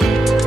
Bye.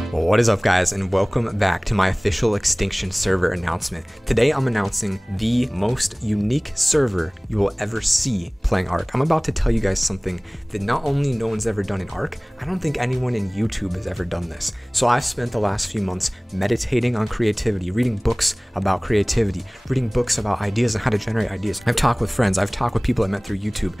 What is up guys and welcome back to my official Extinction server announcement. Today I'm announcing the most unique server you will ever see playing Ark. I'm about to tell you guys something that not only no one's ever done in Ark, I don't think anyone in YouTube has ever done this. So I've spent the last few months meditating on creativity, reading books about creativity, reading books about ideas and how to generate ideas. I've talked with friends, I've talked with people I met through YouTube.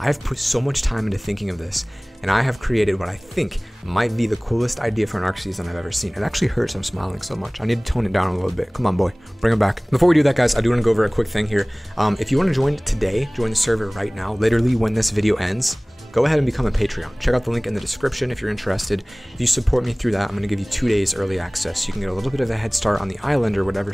I've put so much time into thinking of this and I have created what I think might be the coolest idea for an Ark season I've ever seen. It actually hurts I'm smiling so much. I need to tone it down a little bit. Come on, boy. Bring it back. Before we do that, guys, I do want to go over a quick thing here. Um, if you want to join today, join the server right now, literally when this video ends, go ahead and become a Patreon. Check out the link in the description if you're interested. If you support me through that, I'm going to give you two days early access. You can get a little bit of a head start on the island or whatever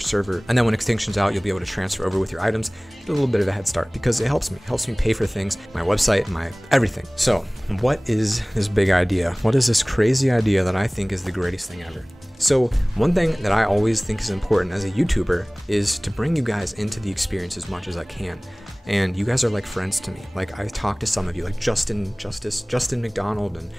server. And then when Extinction's out, you'll be able to transfer over with your items, get a little bit of a head start because it helps me. It helps me pay for things, my website, my everything. So what is this big idea? What is this crazy idea that I think is the greatest thing ever? So one thing that I always think is important as a YouTuber is to bring you guys into the experience as much as I can and you guys are like friends to me. Like I talk to some of you, like Justin Justice, Justin McDonald, and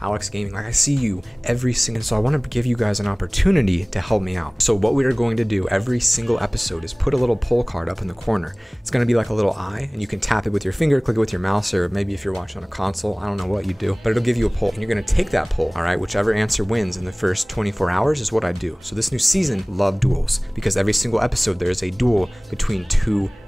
Alex Gaming. Like I see you every single. So I want to give you guys an opportunity to help me out. So what we are going to do every single episode is put a little poll card up in the corner. It's going to be like a little eye, and you can tap it with your finger, click it with your mouse, or maybe if you're watching on a console, I don't know what you do, but it'll give you a poll, and you're going to take that poll. All right, whichever answer wins in the first 24 hours is what I do. So this new season, love duels because every single episode there is a duel between two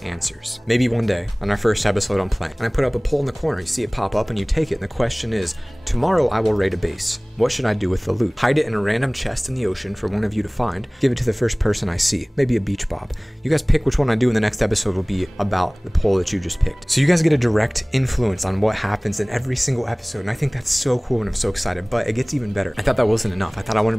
answers. Maybe one day on our first episode on playing. And I put up a poll in the corner. You see it pop up and you take it. And the question is, tomorrow I will raid a base. What should I do with the loot? Hide it in a random chest in the ocean for one of you to find. Give it to the first person I see. Maybe a beach bob. You guys pick which one I do and the next episode will be about the poll that you just picked. So you guys get a direct influence on what happens in every single episode. And I think that's so cool and I'm so excited, but it gets even better. I thought that wasn't enough. I thought I want to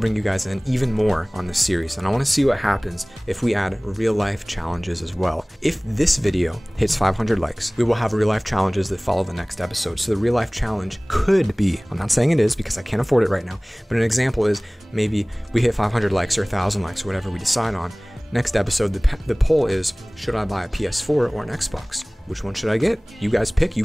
bring you guys in even more on this series. And I want to see what happens if we add real life challenges as well. If this video hits 500 likes, we will have real life challenges that follow the next episode. So the real life challenge could be, I'm not saying it is because I can't afford it right now. But an example is maybe we hit 500 likes or 1,000 likes or whatever we decide on. Next episode, the, the poll is should I buy a PS4 or an Xbox? Which one should I get? You guys pick, you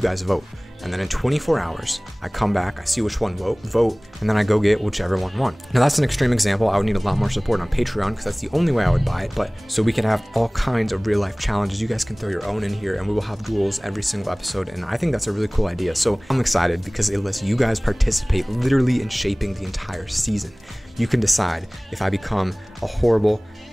guys vote. And then in 24 hours, I come back, I see which one vote, vote, and then I go get whichever one won. Now that's an extreme example. I would need a lot more support on Patreon because that's the only way I would buy it. But so we can have all kinds of real life challenges. You guys can throw your own in here and we will have duels every single episode. And I think that's a really cool idea. So I'm excited because it lets you guys participate literally in shaping the entire season. You can decide if I become a horrible,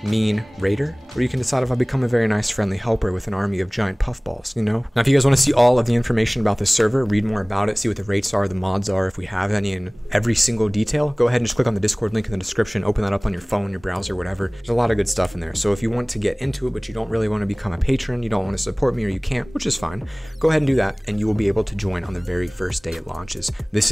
mean raider, or you can decide if I become a very nice, friendly helper with an army of giant puffballs, you know? Now, if you guys want to see all of the information about this server, read more about it, see what the rates are, the mods are, if we have any in every single detail, go ahead and just click on the Discord link in the description, open that up on your phone, your browser, whatever. There's a lot of good stuff in there. So if you want to get into it, but you don't really want to become a patron, you don't want to support me, or you can't, which is fine, go ahead and do that, and you will be able to join on the very first day it launches. This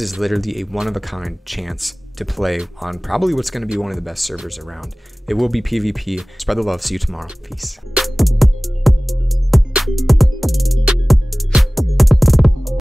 is literally a one-of-a-kind chance to play on probably what's going to be one of the best servers around. It will be PvP. Spread the love. See you tomorrow. Peace.